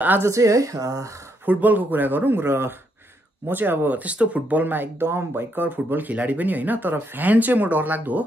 आज चाहिँ है फुटबलको कुरा गरौँ र म चाहिँ अब त्यस्तो फुटबलमा एकदम भयङ्कर फुटबल खेलाडी पनि होइन तर फ्यान चाहिँ म डरलाग्दो हो।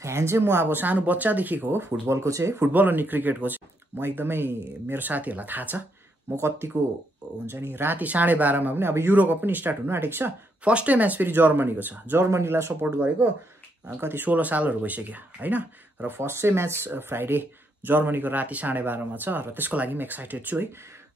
फ्यान चाहिँ म अब सानो बच्चादेखिको हो फुटबलको चाहिँ फुटबल अनि क्रिकेटको चाहिँ। म एकदमै मेरो साथीहरूलाई थाहा छ। म कतिको हुन्छ नि राति साढे बाह्रमा पनि अब युरोकप पनि स्टार्ट हुनु आँटेको छ। फर्स्टै म्याच फेरि जर्मनीको छ। जर्मनीलाई सपोर्ट गरेको कति सोह्र सालहरू भइसक्यो होइन? र फर्स्ट चाहिँ म्याच फ्राइडे जर्मनीको राति साढे बाह्रमा छ र त्यसको लागि पनि एक्साइटेड छु है।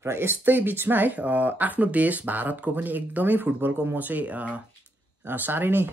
र यस्तै बिचमा है आफ्नो देश भारतको पनि एकदमै फुटबलको म चाहिँ साह्रै नै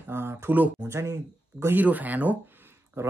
ठुलो हुन्छ नि गहिरो फ्यान हो। र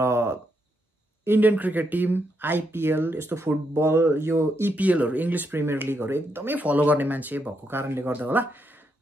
इन्डियन क्रिकेट टिम आइपिएल यस्तो फुटबल यो इपिएलहरू इङ्ग्लिस प्रिमियर लिगहरू एकदमै फलो गर्ने मान्छे भएको कारणले गर्दा होला।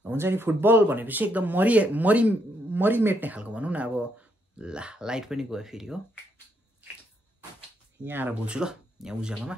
हुन्छ नि फुटबल भनेपछि एकदम मरि मरि मरिमेट्ने खालको भनौँ न अब ला लाइट पनि गयो फेरि हो। यहाँ आएर बोल्छु ल यहाँ उज्यालोमा।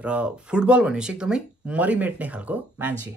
र फुटबल भनेपछि एकदमै मरिमेट्ने खालको मान्छे।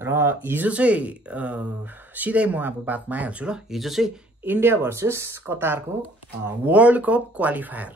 र हिजो चाहिँ सिधै म अब बातमा आइहाल्छु ल। हिजो चाहिँ इन्डिया भर्सेस कतारको वर्ल्ड कप क्वालिफायर।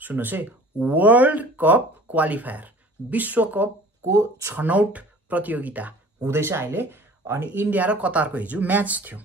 सुन्नुहोस् है वर्ल्ड कप क्वालिफायर। विश्वकपको छनौट प्रतियोगिता हुँदैछ अहिले। अनि इन्डिया र कतारको हिजो म्याच थियो।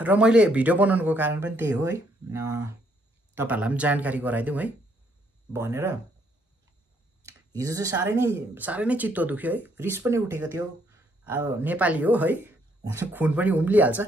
र मैले भिडियो बनाउनुको कारण पनि त्यही हो है। तपाईँहरूलाई पनि जानकारी गराइदिउँ है भनेर। हिजो चाहिँ साह्रै नै साह्रै नै चित्त दुख्यो है। रिस पनि उठेको थियो। अब नेपाली हो है हुन्छ खुन पनि उम्लिहाल्छ।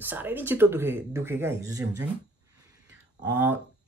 साह्रै नै चित्त दुखे दुख्यो क्या हिजो चाहिँ हुन्छ नि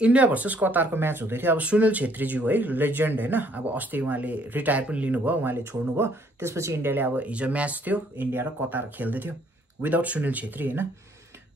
इन्डिया भर्सेस कतारको म्याच हुँदै थियो। अब सुनिल छेत्रीज्यू है लेजेन्ड होइन। अब अस्ति उहाँले रिटायर पनि लिनुभयो उहाँले छोड्नुभयो। त्यसपछि इन्डियाले अब हिजो म्याच थियो इन्डिया र कतार खेल्दै थियो। विदाउट सुनिल छेत्री होइन?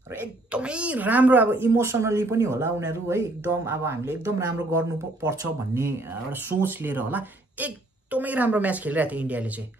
र एकदमै राम्रो अब इमोसनली पनि होला उनीहरू है एकदम अब हामीले एकदम राम्रो गर्नु पर्छ भन्ने एउटा सोच लिएर होला। एकदमै राम्रो म्याच खेलिरहेको थियो इन्डियाले चाहिँ।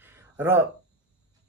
र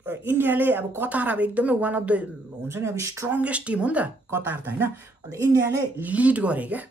इन्डियाले अब कतार अब एकदमै वान अफ द हुन्छ नि अब स्ट्रङ्गेस्ट टिम हो नि त कतार त होइन? अन्त इन्डियाले लिड गरे क्या।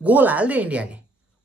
गोल हालिदियो इन्डियाले।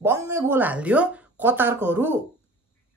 बङ्गै गोल हालिदियो। कतारकोहरू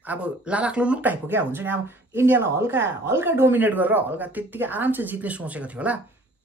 अब लालाक्लो लुक टाइपको क्या हुन्छ नि? अब इन्डियालाई हल्का हल्का डोमिनेट गरेर हल्का त्यत्तिकै आरामसे जित्ने सोचेको थियो होला।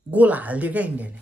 गोल हालिदियो क्या इन्डियाले।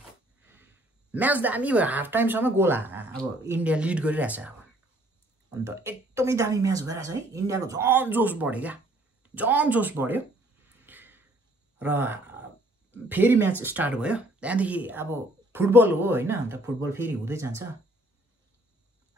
म्याच दामी भयो। हाफ टाइमसम्म गोल अब इन्डिया लिड गरिरहेछ अब। अन्त एकदमै दामी म्याच भइरहेछ है। इन्डियाको झन् जोस बढ्यो क्या। झन् जोस बढ्यो। र फेरि म्याच स्टार्ट भयो। त्यहाँदेखि अब फुटबल हो होइन? अन्त फुटबल फेरि हुँदै जान्छ।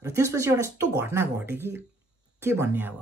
र त्यसपछि एउटा यस्तो घटना घट्यो कि के भन्ने अब?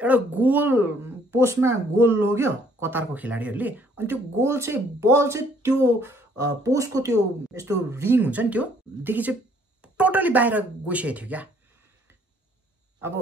एउटा गोल पोस्टमा गोल लग्यो कतारको खेलाडीहरूले। अनि त्यो गोल चाहिँ बल चाहिँ त्यो पोस्टको त्यो यस्तो रिङ हुन्छ नि त्योदेखि चाहिँ टोटली बाहिर गइसकेको थियो क्या। अब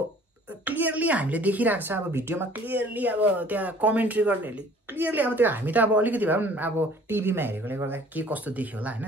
क्लियरली हामीले देखिरहेको छ अब भिडियोमा क्लियरली अब त्यहाँ कमेन्ट्री गर्नेहरूले क्लियरली अब त्यो हामी त अब अलिकति भए पनि अब टिभीमा हेरेकोले गर्दा के कस्तो देख्यो होला होइन?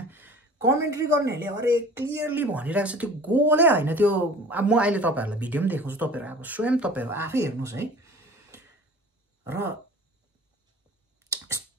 कमेन्ट्री गर्नेहरूले अरे क्लियरली भनिरहेको छ त्यो गोलै होइन त्यो अब म अहिले तपाईँहरूलाई भिडियो पनि देखाउँछु तपाईँहरू अब स्वयं तपाईँहरू आफै हेर्नुहोस् है। र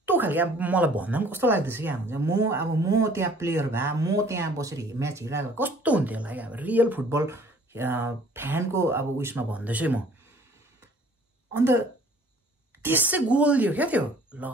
यस्तो खालको अब मलाई भन्दा पनि कस्तो लाग्दैछ क्या हुन्छ म अब म त्यहाँ प्लेयर भए म त्यहाँ बसेर म्याच हेरिरहेको कस्तो हुन्थ्यो होला अब रियल फुटबल फ्यानको अब उयसमा भन्दैछु म। अन्त त्यसै गोल दियो क्या त्यो? ल।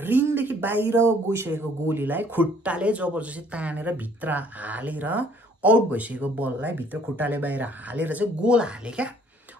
रिङदेखि बाहिर गइसकेको गोलीलाई खुट्टाले जबरजस्ती तानेर भित्र हालेर आउट भइसकेको बललाई भित्र खुट्टाले बाहिर हालेर चाहिँ गोल हाले क्या।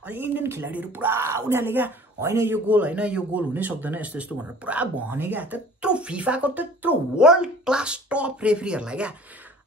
अनि इन्डियन खेलाडीहरू पुरा उनीहरूले क्या। होइन यो गोल होइन यो गोल हुनै सक्दैन यस्तो यस्तो भनेर पुरा भने क्या। त्यत्रो फिफाको त्यत्रो वर्ल्ड क्लास टप रेफ्रीहरूलाई क्या।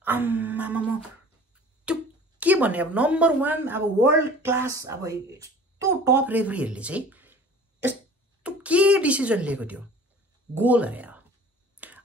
आम्मामा त्यो के भन्ने अब नम्बर वान अब वर्ल्ड क्लास अब यस्तो टप रेफ्रीहरूले चाहिँ यस्तो के डिसिजन लिएको थियो? गोल अरे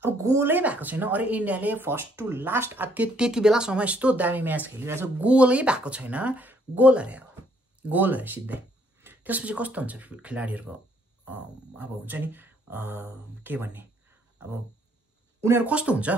अब गोलै भएको छैन। अरे इन्डियाले फर्स्ट टु लास्ट त्यति बेलासम्म यस्तो दामी म्याच खेलिरहेको छ गोलै भएको छैन। गोल अरे अब गोल अरे सिधै। त्यसपछि कस्तो हुन्छ खेलाडीहरूको अब हुन्छ नि के भन्ने? अब उनीहरू कस्तो हुन्छ?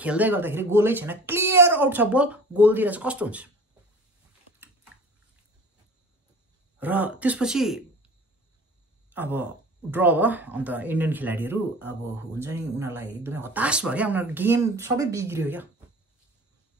खेल्दै गर्दाखेरि गोलै छैन। क्लियर आउट छ बल गोलतिर चाहिँ कस्तो हुन्छ? र त्यसपछि अब ड्र भयो अन्त इन्डियन खेलाडीहरू अब हुन्छ नि उनीहरूलाई एकदमै हताश भयो क्या। उनीहरूको गेम सबै बिग्रियो क्या।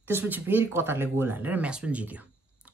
त्यसपछि फेरि कतारले गोल हालेर म्याच पनि जित्यो।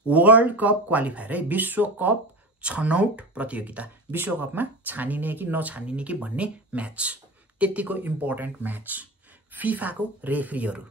वर्ल्ड कप क्वालिफायर है विश्वकप छनौट प्रतियोगिता। विश्वकपमा छानिने कि नछानिने कि भन्ने म्याच। त्यतिको इम्पोर्टेन्ट म्याच। फिफाको रेफ्रीहरू।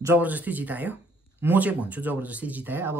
जबरजस्ती जितायो। म चाहिँ भन्छु जबरजस्ती जितायो। अब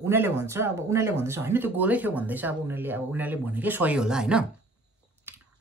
उनीहरूले भन्छ अब उनीहरूले भन्दैछ होइन त्यो गोलै थियो भन्दैछ अब उनीहरूले अब उनीहरूले भनेकै सही होला होइन?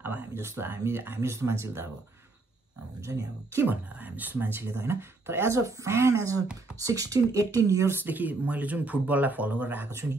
अब हामी जस्तो हामी हामी जस्तो मान्छेले त अब हुन्छ नि अब के भन्नु हामी जस्तो मान्छेले त होइन? तर as a fan as a sixteen eighteen इयर्सदेखि मैले जुन फुटबललाई फलो गरेर आएको छु नि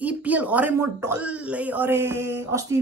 इपिएल अरे म डल्लै अरे अस्ति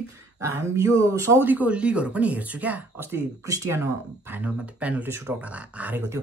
यो साउदीको लिगहरू पनि हेर्छु क्या अस्ति क्रिस्टियानो फाइनलमा त्यो पेनल्टी सुटआउट हारेको थियो।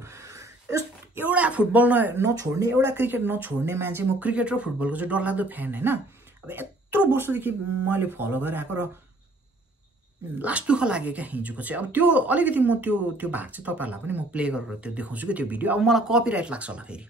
एउटा फुटबल न नछोड्ने एउटा क्रिकेट नछोड्ने मान्छे म क्रिकेट र फुटबलको चाहिँ डरलाग्दो फ्यान होइन। अब यत्रो वर्षदेखि मैले फलो गरेर आएको र लास्ट दुःख लाग्यो क्या हिजोको चाहिँ। अब त्यो अलिकति म त्यो त्यो भाग चाहिँ तपाईँहरूलाई पनि म प्ले गरेर त्यो देखाउँछु कि त्यो भिडियो। अब मलाई कपिराइट लाग्छ होला फेरि।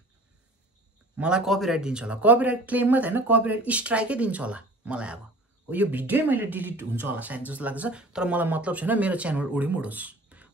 मलाई कपिराइट दिन्छ होला। कपिराइट क्लेम मात्रै होइन कपिराइट स्ट्राइकै दिन्छ होला मलाई अब। यो भिडियो मैले डिलिट हुन्छ होला सायद जस्तो लाग्छ तर मलाई मतलब छैन मेरो च्यानल उडी उडोस्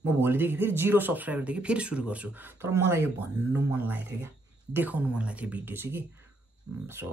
म भोलिदेखि फेरि जिरो सब्सक्राइबरदेखि फेरि सुरु गर्छु। तर मलाई यो भन्नु मन लागेको थियो क्या। देखाउनु मन लागेको थियो भिडियो चाहिँ कि। सो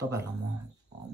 तपाईँहरूलाई म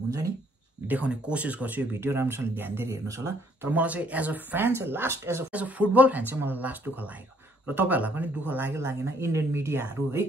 हुन्छ नि? देखाउने कोसिस गर्छु यो भिडियो। राम्रोसँग ध्यान दिएर हेर्नुहोस् होला। तर मलाई चाहिँ एज अ फ्यान चाहिँ last as a as a football fan चाहिँ मलाई लास्ट दुःख लागेको। र तपाईँहरूलाई पनि दुःख लाग्यो लागेन। इन्डियन मिडियाहरू है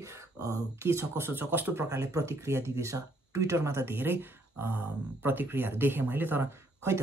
के छ कसो छ कस्तो प्रकारले प्रतिक्रिया दिँदैछ? ट्विटरमा त धेरै प्रतिक्रियाहरू देखेँ मैले तर खै त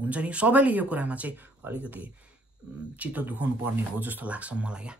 हुन्छ नि सबैले यो कुरामा चाहिँ अलिकति चित्त दुखाउनु पर्ने हो जस्तो लाग्छ मलाई क्या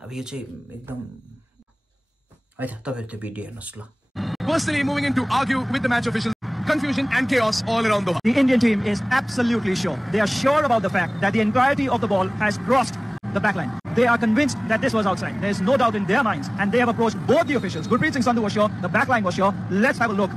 अब यो चाहिँ एकदम है त तपाईँहरू त्यो भिडियो हेर्नुहोस् ल Personally, moving in to argue with the match officials, confusion and chaos all around the world. The Indian team is absolutely sure. They are sure about the fact that the entirety of the ball has crossed the backline. They are convinced that this was outside. There is no doubt in their minds, and they have approached both the officials. Gurpreet Singh Sandhu was sure, the backline was sure. Let's have a look.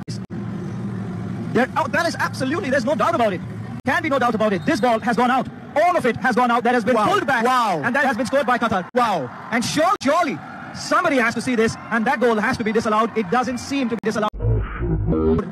There, oh, that is absolutely, there's no doubt about it. Can be no doubt about it. This ball has gone out. All of it has gone out. That has been Wow. pulled back. Wow. And that has been scored by Qatar. Wow. And sure, surely, somebody has to see this, and that goal has to be disallowed. It doesn't seem to be disallowed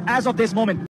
as of this moment.